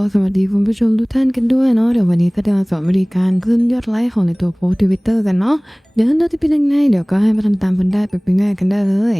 ก็สวัสดีคุณผู้ชมทุกท่านกันด้วยเนาะเดี๋ยววันนี้ก็จะมาสอนวิธีการขึ้นยอดไลค์ของในตัวโพสทวิตเตอร์กันเนาะเดี๋ยวเราจะเป็นยังไงเดี๋ยวก็ให้มาทำตามกันได้ไปเป็นง่ายกันได้เลย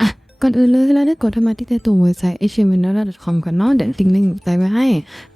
อะ ก่อนอื่นเลยเราได้กดเข้ามาที่ตัวเว็บไซต์ h m n l c o m กันเนาะเดี๋ยวลิงก์ลิงก์ใส่ไว้ให้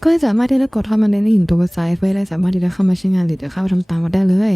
ก็สามารถที่จะกดเข้ามาในลิงก์ตัวเว็บไซต์เพื่อได้สามารถที่จะเข้ามาใช้งานหรือจะเข้ามาทำตามมาได้เลย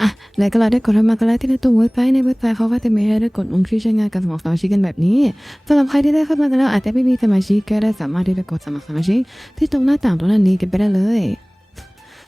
อะแล้วก็เราได้กดเข้ามากันแล้วที่ตัวเว็บไซต์ในเว็บไซต์เขาก็จะมีให้ได้กดลงชื่อใช้งานการสมัครสมาชิกกันแบบนี้สำหรับใครที่ได้เข้ามากันแล้วอาจจะไม่มีสมาชิกก็ได้สามารถที่จะกดสมัครสมาชิกที่ตรงหน้าต่างตรงนั้นนี้กันไปได้เลย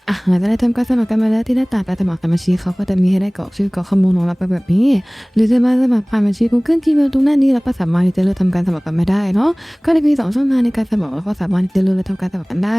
อะหลังจากได้ทำการสมัครกันมาแล้วที่หน้ตางการสมัครสมาชิกเขาก็จะมีให้ได้กรอกชื่อกรอกข้อมูลของเราไปแบบนี้ หรือจะมาสมัครผ่านบัญชี Google Gmail ตรงหน้านี้เราก็สามารถที่จะเลือกทำการสมัครกันมาได้เนาะก็จะมีสองช่องทางในการสมัครแล้วก็สามารถที่จะเลือกทำการสมัครกันได้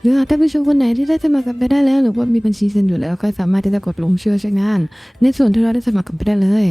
หรือหากท่าผู้ชมคนไหนที่ได้สมัครกันไปได้แล้ว หรือว่ามีบัญชีเซ็นอยู่แล้วก็สามารถที่จะกดลงชื่อใช้งาน ในส่วนที่เราได้สมัครกันไปได้เลย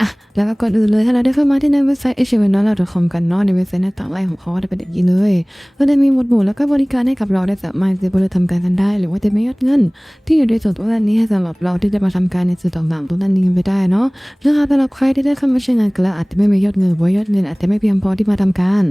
อะแล้วก็ก่อนอื่นเลยถ้าเราได้เข้ามาที่ในเว็บไซต์ h m n o c o m กันเนาะในเว็บไซต์หน้าต่างไลน์ของเขาก็จะเป็นอย่างนี้เลยก็จะมีหมวดหมู่แล้วก็บริการให้กับเราได้สามารถจะบริทำการกันได้ หรือว่าจะไม่ยอดเงิน ที่อยู่ในส่วนตรงด้นนี้ให้สำหรับเราที่จะมาทำการในส่วนต่างๆตรงด้นนี้กันไปได้เนาะหรือหากสำหรับใครที่ได้เข้ามาใช้งานกันแล้วอาจจะไม่มียอดเงินหรือว่ายอดเงินอาจจะไม่เพียงพอที่มาทำการ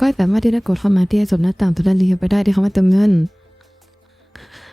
ก็สามารถที่จะกดเข้ามาที่ส่วนหน้าต่างตรงด้นนี้กันไปได้ที่เขามาเติมเงิน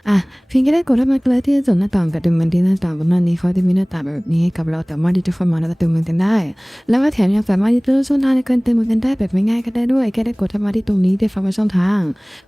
อะเพียงแค่ได้กดเข้ามาเลยที่ส่วนหน้าต่างกับเติมเงินที่หน้าต่างตรงนั้นนี้เขาจะมีหน้าต่างแบบนี้ให้กับเราแต่ว่าที่จะเข้ามาแล้วก็เติมเงินกันได้ แล้วก็แถมยังสามารถที่จะเลือกช่องทางในการเติมเงินกันได้แบบง่ายๆก็ได้ด้วยแค่ได้กดเข้ามาที่ตรงนี้ได้ฟังว่าช่องทาง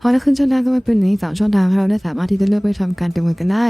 พอได้ขึ้นช่องทางก็มาเป็นอย่างนี้สามช่องทางให้เราได้สามารถที่จะเลือกไปทำการเติมเงินกันได้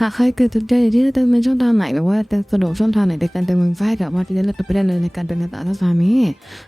หากใครเกิดสนใจที่จะเติมเงินช่องทางไหนหรือว่าสะดวกช่องทางไหนในการเติมเงินก็ให้สามารถที่จะเลือกไปได้เลยในการเติมเงินตามช่องทางนี้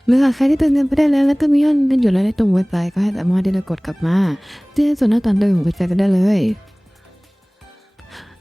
หรือหากใครที่เติมเงินไปได้แล้วแล้วก็มียอดเงินอยู่แล้วในตรงเว็บไซต์ก็ให้สามารถที่จะกดกลับมาที่ส่วนหน้าต่างเดิมของเว็บไซต์ก็ได้เลย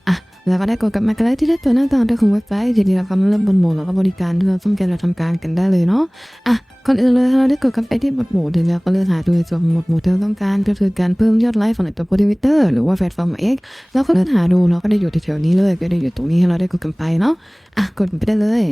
อะแล้วก็ได้กดกลับมากันแล้วที่ได้ตัวหน้าต่างของเว็บไซต์ทีนี้เราก็มาเริ่มบนโหมดแล้วก็บริการที่เราต้องการเราทำการกันได้เลยเนาะอะก่อนอื่นเลยเราได้กดกันไปที่หมวดหมู่ถึงแล้วก็เลือกหาดูในส่วนของหมวดหมู่ที่เราต้องการก็คือการเพิ่มยอดไลค์ของตัวโปรทวิตเตอร์หรือว่าแพลตฟอร์ม X แล้วก็เลือกหาดูเนาะก็ได้อยู่แถวๆนี้เลยก็ได้อยู่ตรงนี้ให้เราได้กดกันไปเนาะอะกดไปได้เลย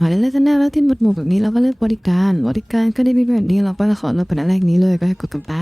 มาได้เลยจะแน่แล้วที่หมดหมู่แบบนี้เราก็เลือกบริการบริการก็ได้มีแบบนี้เราก็ขอเลือกเป็นอันแรกนี้เลยก็ให้กดกันไป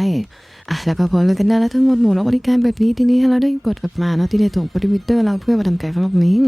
อะแล้วก็พอเลือกกันได้แล้วทั้งหมดหมู่แล้วบริการแบบนี้ทีนี้ให้เราได้กดกลับมาเนาะที่ในถุงโปรทวิตเตอร์เราเพื่อมาทำการเข้าล็อกลิง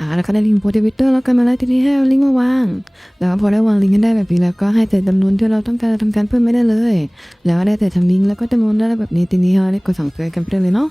อะแล้วก็ได้ลิงก์โปรทวิตเตอร์แล้วกันมาแล้วทีนี้ให้เอาลิงก์มาวางแล้วก็พอได้วางลิงก์กันได้แบบนี้แล้วก็ให้แต่จำนวนที่เราต้องการทำการเพิ่มไม่ได้เลย แล้วก็ได้แต่ทำลิงก์แล้วก็จำนวนได้แบบนี้ทีนี้เราได้กดสั่งซื้อกันไปเลยเนาะ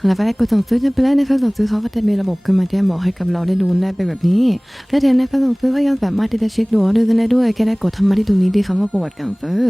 อะแล้วก็ได้กดสั่งซื้อกันไปแล้วในการสั่งซื้อเขาก็จะมีระบบขึ้นมาแจ้งบอกให้กับเราได้ดูได้เป็นแบบนี้และแถมในการสั่งซื้อก็ยังสามารถที่จะเช็คดูออเดอร์กันได้ด้วยแค่ได้กดทำมาที่ตรงนี้ที่คำว่าประวัติการซื้อ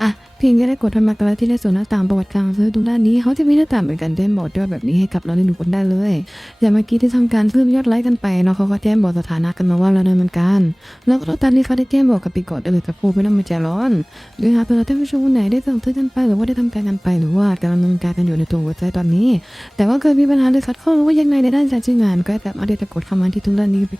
อะ พียงแค่ได้กดทำมากันแล้วที่ได้ส่วนหน้าต่างประวัติการซื้อตรงด้านนี้เขาจะมีหน้าต่างเหมือนกันแจ้งบอกด้วยแบบนี้ให้กับเราได้ดูกันได้เลย อย่างเมื่อกี้ที่ทำการเพิ่มยอดไลค์กันไปเนาะเขาก็แจ้งบอกสถานะกันมาว่าเราได้เหมือนกันแล้วก็ตอนนี้เขาได้แจ้งบอกกับปีกอดเลยจะพูดไม่ต้องมาใจร้อนหรือหากเผื่อท่านผู้ชมคนไหนได้สั่งซื้อกันไปหรือว่าได้ทำการกันไปหรือว่ากำลังดำเนินการกันอยู่ในตัวเว็บไซต์ตอนนี้ แต่ว่าเกิดมีปัญหาหรือขัดข้องว่ายังไงในด้านการใช้งานก็สามารถที่จะกดคำมาที่ทุกด้านนี้ไป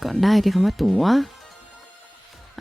ก่อนได้ที่คำว่าตั๋ว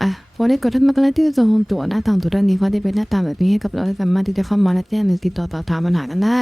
อะพอได้กดทำมากแล้วที่ส่วนของตั๋วหน้าต่างตัวด้านนี้เขาได้เป็นหน้าตาแบบนี้ให้กับเราได้สามารถที่จะเข้ามาและแจ้งหรือติดต่อสอบถามปัญหากันได้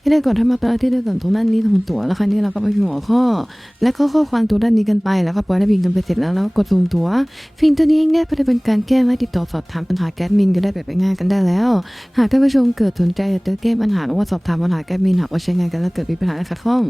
ที่ได้กดทำมากแล้วที่ได้ส่วนตรงด้านนี้ของตั๋วแล้วคราวนี้เราก็ไปพิมพ์หัวข้อ และก็ข้อความตัวด้านนี้กันไปแล้วก็ปล่อยได้พิมพ์กันไปเสร็จแล้วแล้วกดส่งตั๋วพิมพ์ตัวนี้เองเนี่ยก็จะเป็นการแก้และติดต่อสอบถามปัญหาแก๊สมินก็ได้แบบง่ายกันได้แล้ว หากท่านผู้ชมเกิดสนใจอยากจะแก้ปัญหาหรือว่าสอบถามปัญหาแก๊สมินหากว่าใช้งานกันแล้วเกิดมีปัญหาอะไรขัดข้อง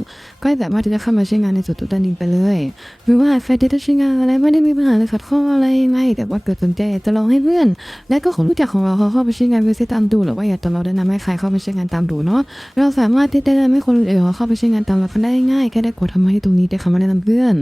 ก็สามารถที่จะเข้ามาใช้งานในส่วนตัวด้านนี้ไปเลย หรือว่าใครที่ได้ใช้งานอะไรไม่ได้มีปัญหาหรือขัดข้องอะไรยังไงแต่ว่าเกิดสนใจจะลองให้เพื่อน และก็ของรู้จักของเราเขาเข้าไปใช้งานเว็บไซต์ตามดูหรือว่าอยากจะเราแนะนำให้ใครเข้าไปใช้งานตามดูเนาะเราสามารถที่จะแนะนำให้คนอื่นเขาเข้าไปใช้งานตามเราได้ง่ายแค่ได้กดทำมาที่ตรงนี้ได้คำว่าแนะนำเพื่อน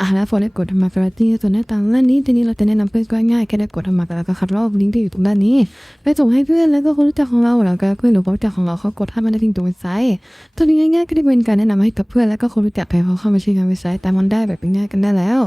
อะแล้วพอได้กดทำมาการันตีส่วนหน้าต่างด้านนี้ทีนี้เราจะแนะนำเพื่อนก็ง่ายแค่ได้กดทำมาแล้วก็คัดลอกลิงก์ที่อยู่ตรงด้านนี้ไปส่งให้เพื่อนแล้วก็คนรู้จักของเราแล้วก็เพื่อนหรือคนรู้จักของเราเขากดให้มาได้ทิ้งตัวเว็บไซต์ตัวนี้ง่ายๆก็ได้เป็นการแนะนำให้กับเพื่อนแล้วก็คนรู้จักให้เขาเข้ามาใช้งานเว็บไซต์ตามมันได้แบบง่ายกันได้แล้ว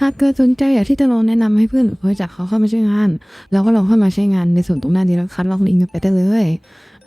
หากเกิดสนใจอยากที่จะลองแนะนำให้เพื่อนหรือเพื่อนรู้จักเขาเข้ามาใช้งาน เราก็ลองเข้ามาใช้งานในส่วนตรงหน้านี้แล้วคัดลอกลิงก์กันไปได้เลย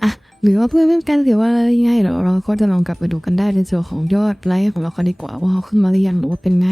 อะหรือว่าเพื่อนไม่เป็นการเสียเวลาอะไรง่ายเราเราก็จะลองกลับไปดูกันได้ในส่วนของยอดไลค์ของเราคันดีกว่าว่าเขาขึ้นมาหรือยังหรือว่าเป็นไง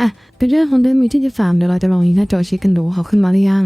อะเป็นเรื่องของเดือนมีที่ 13 เดี๋ยวเราจะลองยิงหน้าจอเช็คกันดูว่าเขาขึ้นมาหรือยัง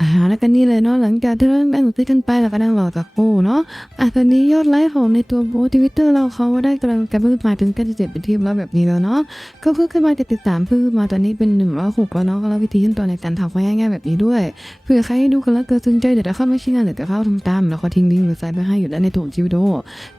อ่าแล้วกันนี่เลยเนาะหลังจากที่เราได้สั่งซื้กันไปแล้วก็นั่งรอจากโป้เนาะอะตอนนี้ยอดไลค์ของในตัวโบทวิตเตอร์เราเขาได้กำลังกระเพิ่มมาถึง97เป็นที่แล้วแบบนี้แล้วเนาะก็เพิ่มขึ้นมาจาก13เพิ่มมาตอนนี้เป็น106แล้วเนาะก็แล้ววิธีขั้นตอนในการทำก็ง่ายๆแบบนี้ด้วยเผื่อใครดูกันแล้วเกิดสนใจเดี๋ยวจะเข้ามาใช้งานหรือจะเข้าทำตามแล้วก็ทิ้งลิงก์หรือไซต์ไปให้อยู่ด้านในถุงจิวิดีโอ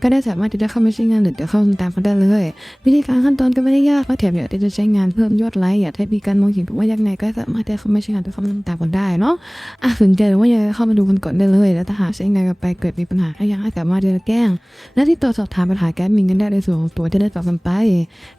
ก็ได้สามารถที่จะเข้ามาใช้งานหรือจะเข้าทำตามกันได้เลย วิธีการขั้นตอนก็ไม่ได้ยากเพราะแถมอยากที่จะใช้งานเพิ่มยอดไลค์อยากให้มีการมองเห็นว่ายังไงก็สามารถที่จะเข้ามาใช้งานด้วยคำนำตามกันได้เนาะอะสนใจหรือว่าอยากจะเข้ามาดูกันก่อนได้เลย แล้วถ้าหากใช้งานกันไปเกิดมีปัญหาก็ยังให้สามารถที่จะแก้ง และที่ตัวสอบถามปัญหาแก๊สมินกันได้ในส่วนของตัวจะได้ตอบกันไป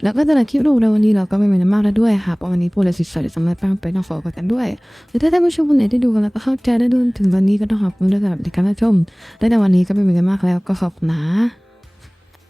แล้วก็สำหรับคลิปดูในวันนี้เราก็ไม่มีอะไรมากแล้วด้วยค่ะเพราะวันนี้พูดอะไรสิสๆสำหรับแป้งไปต้องขอขอบกันด้วยหรือถ้าท่านผู้ชมคนไหนที่ดูกันแล้วก็เข้าใจได้ดูถึงวันนี้ก็ต้องขอบคุณด้วยสำหรับการรับชมและในวันนี้ก็ไม่มีอะไรมากแล้วก็ขอบคุณนะ